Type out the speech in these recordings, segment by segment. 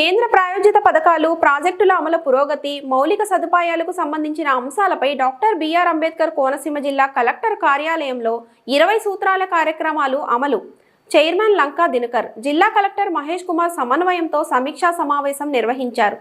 కేంద్ర ప్రాయోజిత పథకాలు ప్రాజెక్టుల అమలు పురోగతి మౌలిక సదుపాయాలకు సంబంధించిన అంశాలపై డాక్టర్ బిఆర్ అంబేద్కర్ కోనసీమ జిల్లా కలెక్టర్ కార్యాలయంలో ఇరవై సూత్రాల కార్యక్రమాలు అమలు. చైర్మన్ లంకా దినకర్ జిల్లా కలెక్టర్ మహేష్ కుమార్ సమన్వయంతో సమీక్షా సమావేశం నిర్వహించారు.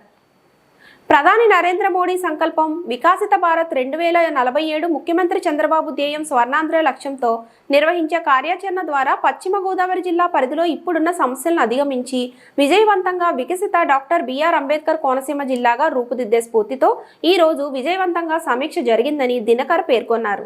ప్రధాని నరేంద్ర మోడీ సంకల్పం వికాసిత భారత్ రెండు వేల నలభై ఏడు ముఖ్యమంత్రి చంద్రబాబు ధ్యేయం స్వర్ణాంధ్ర లక్ష్యంతో నిర్వహించే కార్యాచరణ ద్వారా పశ్చిమ గోదావరి జిల్లా పరిధిలో ఇప్పుడున్న సమస్యలను అధిగమించి విజయవంతంగా వికసిత డాక్టర్ బిఆర్ అంబేద్కర్ కోనసీమ జిల్లాగా రూపుదిద్దే స్ఫూర్తితో ఈరోజు విజయవంతంగా సమీక్ష జరిగిందని దినకర్ పేర్కొన్నారు.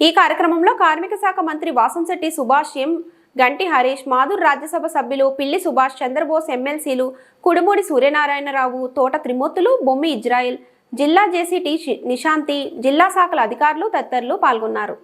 ఈ కార్యక్రమంలో కార్మిక శాఖ మంత్రి వాసంశెట్టి సుభాష్ ఎం. గంటి హరీష్ మాధుర్ రాజ్యసభ సభ్యులు పిల్లి సుభాష్ చంద్రబోస్ ఎమ్మెల్సీలు కుడుమూడి సూర్యనారాయణరావు తోట త్రిమూర్తులు బొమ్మి ఇజ్రాయిల్ జిల్లా జేసీటీ నిశాంతి జిల్లా శాఖల అధికారులు తదితరులు పాల్గొన్నారు.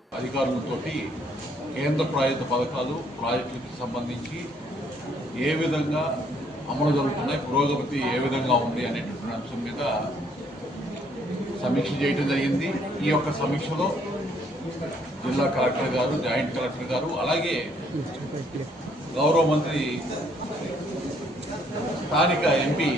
కేంద్ర ప్రాయోజిత పథకాలు ప్రాజెక్టులకు సంబంధించి ఏ విధంగా అమలు జరుగుతున్నాయి పురోగతి ఏ విధంగా ఉంది అనేటటువంటి అంశం మీద సమీక్ష చేయడం జరిగింది. ఈ యొక్క సమీక్షలో జిల్లా కలెక్టర్ గారు జాయింట్ కలెక్టర్ గారు అలాగే గౌరవ మంత్రి స్థానిక ఎంపీ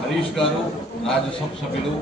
హరీష్ గారు రాజ్యసభ సభ్యులు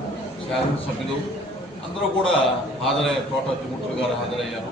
శాసనసభ్యులు అందరూ కూడా హాజరయ్యారు తోట తిమ్మూర్తులు గారు హాజరయ్యారు.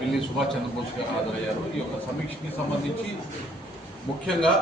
పిల్లి సుభాష్ చంద్రబోస్ గారు హాజరయ్యారు. ఈ యొక్క సమీక్షకి సంబంధించి ముఖ్యంగా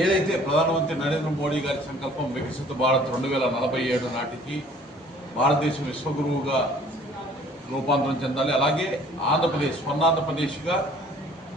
ఏదైతే ప్రధానమంత్రి నరేంద్ర మోడీ గారి సంకల్పం వికసిత భారత్ రెండు వేల నలభై ఏడు నాటికి భారతదేశం విశ్వగురువుగా రూపాంతరం చెందాలి. అలాగే ఆంధ్రప్రదేశ్ స్వర్ణాంధ్రప్రదేశ్గా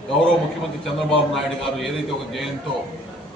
గౌరవ ముఖ్యమంత్రి చంద్రబాబు నాయుడు గారు ఏదైతే ఒక జయంతో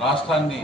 రాష్ట్రాన్ని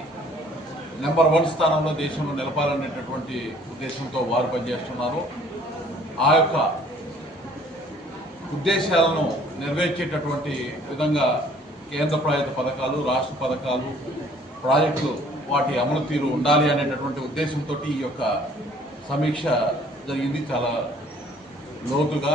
నెంబర్ వన్ స్థానంలో దేశంలో నిలపాలనేటటువంటి ఉద్దేశంతో వారు పనిచేస్తున్నారు. ఆ యొక్క ఉద్దేశాలను నెరవేర్చేటటువంటి విధంగా కేంద్ర ప్రాయుత పథకాలు రాష్ట్ర పథకాలు ప్రాజెక్టులు వాటి అమలు తీరు ఉండాలి అనేటటువంటి ఉద్దేశంతో ఈ యొక్క సమీక్ష జరిగింది. చాలా లోతుగా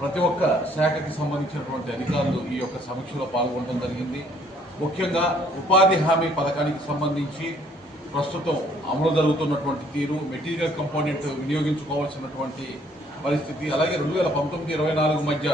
ప్రతి ఒక్క శాఖకి సంబంధించినటువంటి అధికారులు ఈ యొక్క సమీక్షలో పాల్గొనడం జరిగింది. ముఖ్యంగా ఉపాధి హామీ పథకానికి సంబంధించి ప్రస్తుతం అమలు జరుగుతున్నటువంటి తీరు మెటీరియల్ కంపోనెంట్ వినియోగించుకోవాల్సినటువంటి పరిస్థితి అలాగే రెండు వేల పంతొమ్మిది ఇరవై నాలుగు మధ్య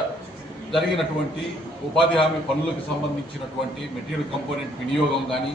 జరిగినటువంటి ఉపాధి హామీ పనులకు సంబంధించినటువంటి మెటీరియల్ కంపోనెంట్ వినియోగం కానీ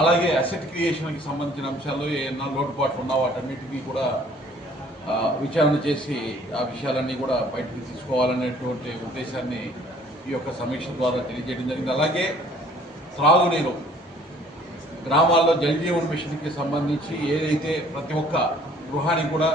అలాగే అసెట్ క్రియేషన్కి సంబంధించిన అంశాల్లో ఏమన్నా లోటుపాట్లు ఉన్నా వాటన్నిటినీ కూడా విచారణ చేసి ఆ విషయాలన్నీ కూడా బయటకు తీసుకోవాలనేటువంటి ఉద్దేశాన్ని ఈ యొక్క సమీక్ష ద్వారా తెలియజేయడం జరిగింది. అలాగే త్రాగునీరు గ్రామాల్లో జలజీవన్ మిషన్కి సంబంధించి ఏదైతే ప్రతి ఒక్క గృహానికి కూడా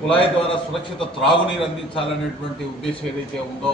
కుళాయి ద్వారా సురక్షిత త్రాగునీరు అందించాలనేటువంటి ఉద్దేశం ఏదైతే ఉందో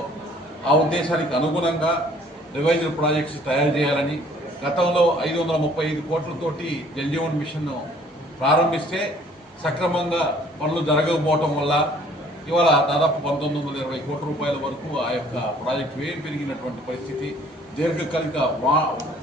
ఆ ఉద్దేశానికి అనుగుణంగా రివైజల్ ప్రాజెక్ట్స్ తయారు చేయాలని గతంలో ఐదు వందల ముప్పై ఐదు కోట్లతోటి జలజీవన్ మిషన్ను ప్రారంభిస్తే సక్రమంగా పనులు జరగకపోవటం వల్ల ఇవాళ దాదాపు పంతొమ్మిది వందల ఇరవై కోట్ల రూపాయల వరకు ఆ యొక్క ప్రాజెక్టు వ్యయం పెరిగినటువంటి పరిస్థితి దీర్ఘకాలిక వా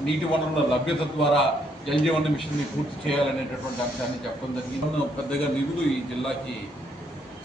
నీటి వనరుల లభ్యత ద్వారా జలజీవన మిషన్ని పూర్తి చేయాలనేటటువంటి అంశాన్ని చెప్పడం జరిగింది. పెద్దగా నిధులు ఈ జిల్లాకి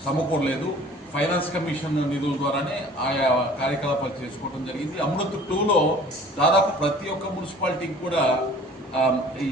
సమకూరలేదు. ఫైనాన్స్ కమిషన్ నిధుల ద్వారానే ఆయా కార్యకలాపాలు చేసుకోవడం జరిగింది. అమృత్ టూలో దాదాపు ప్రతి ఒక్క మున్సిపాలిటీకి కూడా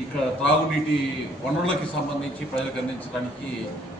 ఇక్కడ త్రాగునీటి వనరులకి సంబంధించి ప్రజలకు అందించడానికి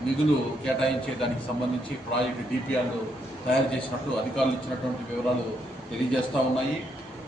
నిధులు కేటాయించే దానికి సంబంధించి ప్రాజెక్టు డిపిఆర్లు తయారు చేసినట్టు అధికారులు ఇచ్చినటువంటి వివరాలు తెలియజేస్తూ ఉన్నాయి.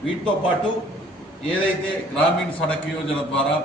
వీటితో పాటు ఏదైతే గ్రామీణ సడక్ యోజన ద్వారా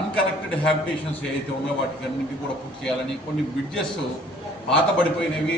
అన్కనెక్టెడ్ హ్యాబిటేషన్స్ ఏదైతే ఉన్నాయో వాటికి అన్నింటి కూడా పూర్తి చేయాలని కొన్ని బ్రిడ్జెస్ పాతబడిపోయినవి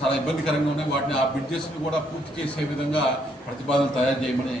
చాలా ఇబ్బందికరంగా ఉన్నాయి. వాటిని ఆ బ్రిడ్జెస్ని కూడా పూర్తి చేసే విధంగా ప్రతిపాదన తయారు చేయమని